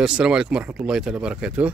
السلام عليكم ورحمة الله تعالى وبركاته.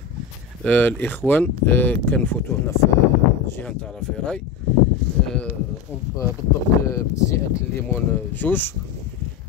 آه الإخوان آه كنفوتوا هنا في الجهة نتاع لافيراي آه بالضبط آه، بتزيئة الليمون جوج.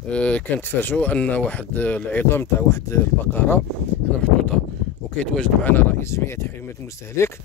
آه كنتفاجئوا أن واحد العظام تاع واحد البقرة هنا محطوطة. وكيتواجد معنا رئيس جمعية حماية المستهلك.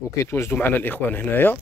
وكيتواجدوا معنا الإخوان هنايا.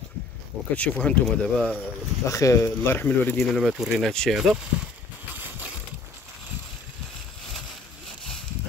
وكتشوفوا هانتوما دابا. الأخ الله يرحم الوالدين لما تورينا هادشي هذا.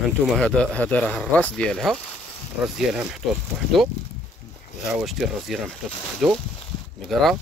هانتوما هذا هذا راه الراس ديالها. الراس ديالها محطوط بوحدو. ها هو شتي الراس ديالها محطوط بوحدو. مقرا.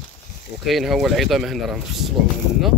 وكاين ها هو العظام هنا راه مفصلوه منا.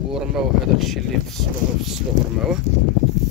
ورماو هذاك الشيء اللي فصلوه فصلوه ورماوه.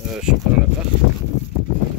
آه شكرا الاخ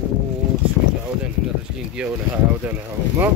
وسميتو عاودان هنا الرجلين ديالها عاودان ها هما.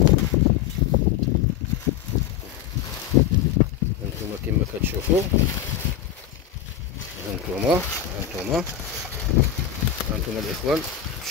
هانتوما كما كتشوفوا هانتوما هانتوما. هانتوما الإخوان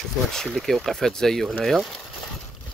شوفوا هادشي اللي كيوقع في هاد زايو هنايا.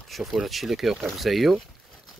شوفوا هادشي اللي كيوقع في زايو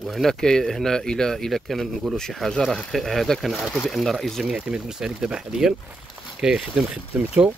وهنا كي هنا إلى إلى كان نقولوا شي حاجة راه هذا كنعرفوا بأن رئيس جمعيه حمايه المستهلك دابا حاليا كيخدم خدمته.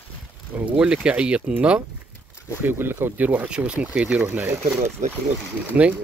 هو اللي كيعيط لنا وكيقول لك دير واحد شوف اسمه كيديروا هنايا. ذاك الراس ذاك الراس ني.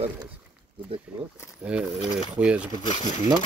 ذاك الراس آه، آه، خويا جبد سمح لنا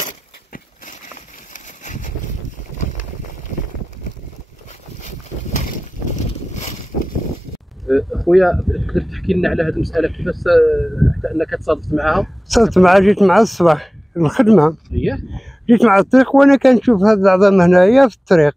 خويا تقدر تحكي لنا على هذه المسألة كيفاش آه، حتى أنك تصادفت معها؟ صرت مع جيت مع الصباح الخدمة. هي جيت مع الطريق وأنا كنشوف هاد العظام هنايا في الطريق.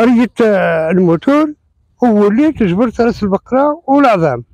ريت آه، الموتور ووليت جبرت رأس البقرة والعظام.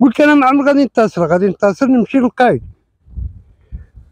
قلت أنا ما عمري غادي نتصل غادي نتصل نمشي للقايد.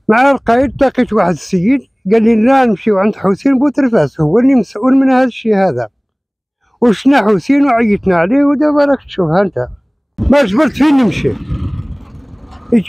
مع القايد لقيت واحد السيد قال لي لا نمشيو عند حسين بوترفاس هو اللي مسؤول من هذا الشيء هذا. وشنا حسين وعيطنا عليه ودابا راك تشوفها انت. ما جبرت فين نمشي؟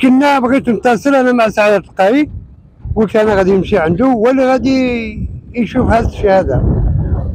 كنا بغيت نتصل أنا مع سعادة القايد قلت أنا غادي نمشي عنده هو اللي غادي يشوف هذا. الشيء هذا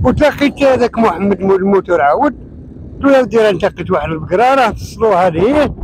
وتلقيت هذاك محمد مول الموتور عاود. قلت له ودي راه لقيت واحد البقرة راه فصلوها ليه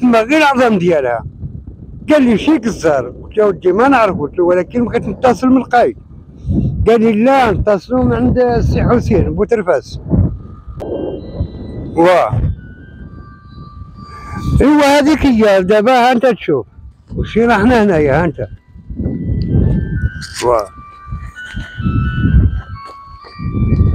تما غير العظام ديالها. قال لي شي كزار قلت له ودي ما نعرف. قلت له ولكن بغيت نتصل من القايد. قال لي لا نتصلوا من عند السي حسين بوترفاس واه إيوا هذيك هي. دابا ها انت تشوف. وشي رحنا هنايا ها انت. واه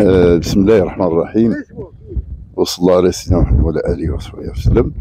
آه، بسم الله الرحمن الرحيم. وصلى الله على سيدنا محمد وعلى آله وصحبه وسلم.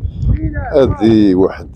هذه واحد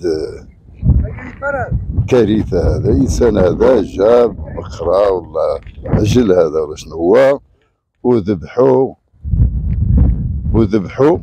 آه، كارثه هذا إنسان هذا جاب بقره ولا عجل هذا ولا شنو هو؟ وذبحوا وذبحوا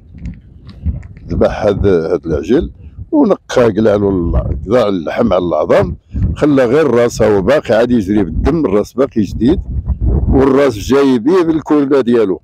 ذبح هذا هذا العجل ونقى قلع له اللحم على العظام خلى غير الراس هو باقي عاد يجري بالدم الراس باقي جديد والراس جاي بيه بالكورده ديالو.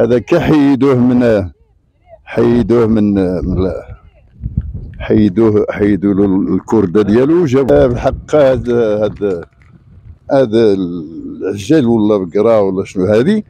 هذا كحيدوه من حيدوه من من حيدوه حيدوا له الكورده ديالو وجابوا بالحق هذا هذا هذا العجل ولا بقرا ولا شنو هذه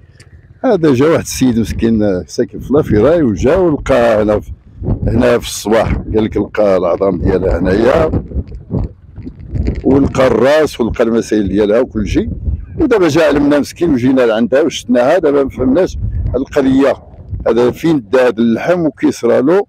هذا جا واحد السيد مسكين ساكن في لافيراي وجا ولقى هنا في هنا في الصباح. قال لك لقى العظام ديالها هنايا. ولقى الراس ولقى المسائل ديالها وكل شيء. ودابا جا علمنا مسكين وجينا لعندها وشفناها دابا ما فهمناش القضية. هذا فين دا هذا اللحم وكيصرى له.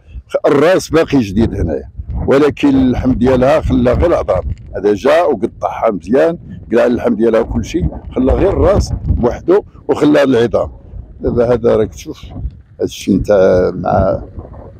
الراس باقي جديد هنايا. ولكن اللحم ديالها خلى غير العظام. هذا جا وقطعها مزيان قلع اللحم ديالها وكل شيء خلى غير الراس بوحدو وخلى العظام. دابا هذا راك تشوف. هذا الشيء نتاع مع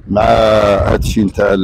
مع هذا الشيء نتاع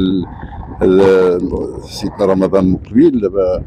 سيدنا رمضان المقبل دابا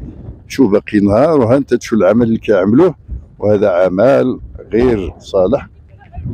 شوف باقي نهار وها انت تشوف العمل اللي كيعملوه. وهذا عمل غير صالح.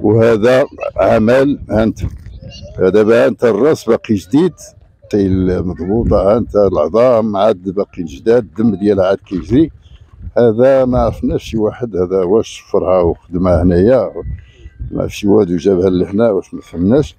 وهذا عمل ها انت دابا أنت الرأس باقي جديد. مضبوطه أنت العظام عاد باقي جداد الدم ديالها عاد كيجري. هذا ما عرفناش شي واحد هذا واش شفرها وخدمها هنايا ما شي واد وجابها لهنا واش ما فهمناش.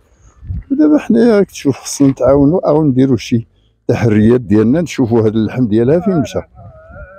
ودابا حنايا تشوف خصنا نتعاونوا أو نديروا شي تحريات ديالنا نشوفوا هذا اللحم ديالها فين مشى.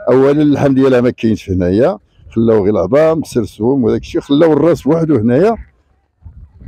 أولا اللحم ديالها ما كاينش هنايا خلاو غير العظام سرسوهم وداك الشيء خلاو الرأس وحده هنايا.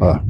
آه.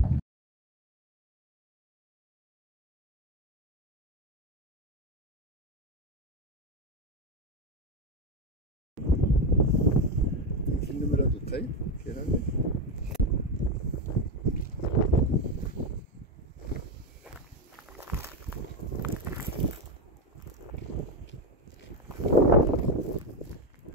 Okay.